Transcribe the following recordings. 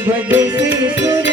ભજે શ્રી સૂરજ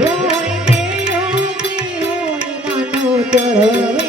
હોય તે યોગી હોય નાનો તો હવે.